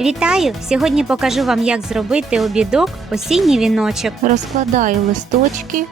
Вітаю! Сьогодні покажу вам, як зробити обідок осінній віночок. Розкладаю листочки.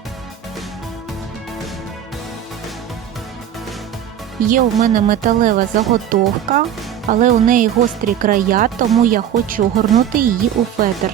Є у мене металева заготовка, але у неї гострі края, тому я хочу огорнути її у фетр.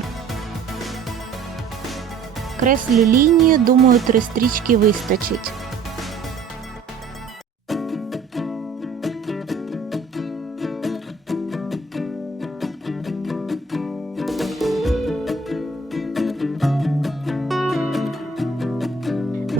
Креслю лінію, думаю, три стрічки вистачить.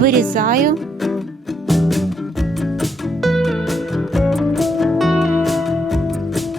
Вирізаю.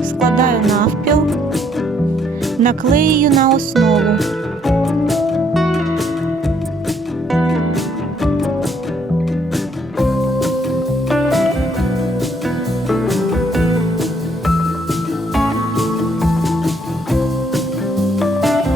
Складаю навпіл, наклею на основу.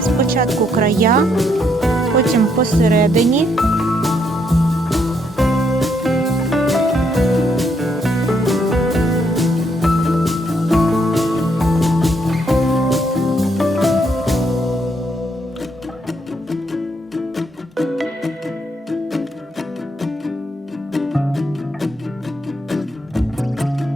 Спочатку края, потім посередині.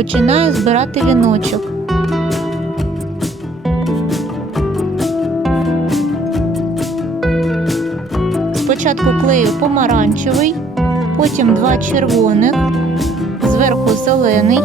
Починаю збирати віночок. Спочатку клею помаранчевий, потім два червоних, зверху зелений.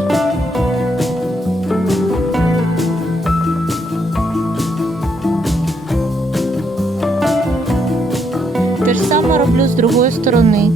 Те ж саме роблю з другої сторони.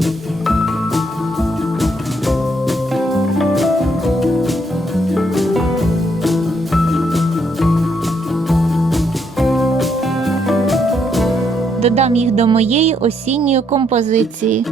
Додам їх до моєї осінньої композиції.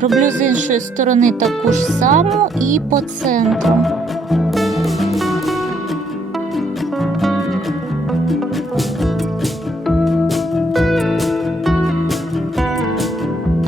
Роблю з іншої сторони таку ж саму і по центру.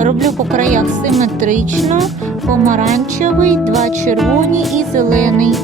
Роблю по краях симетрично, помаранчевий, два червоні і зелений.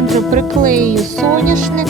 Центру приклею соняшник.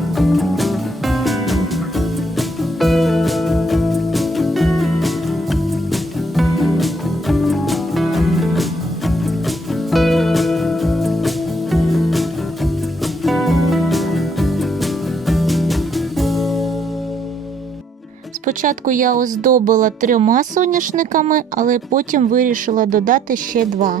Спочатку я оздобила трьома соняшниками, але потім вирішила додати ще два.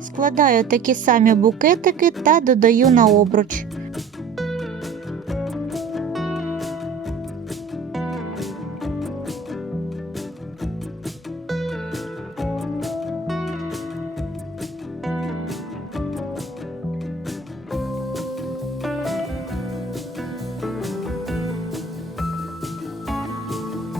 Складаю такі самі букетики та додаю на обруч.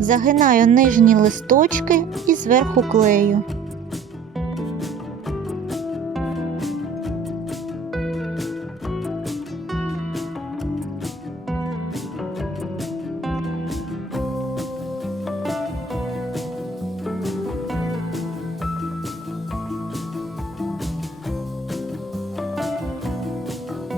Загинаю нижні листочки і зверху клею.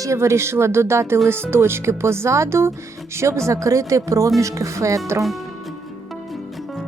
Ще вирішила додати листочки позаду, щоб закрити проміжки фетру.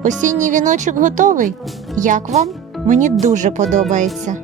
Осінній віночок готовий? Як вам? Мені дуже подобається.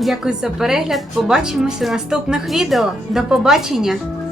Дякую за перегляд. Побачимося в наступних відео. До побачення!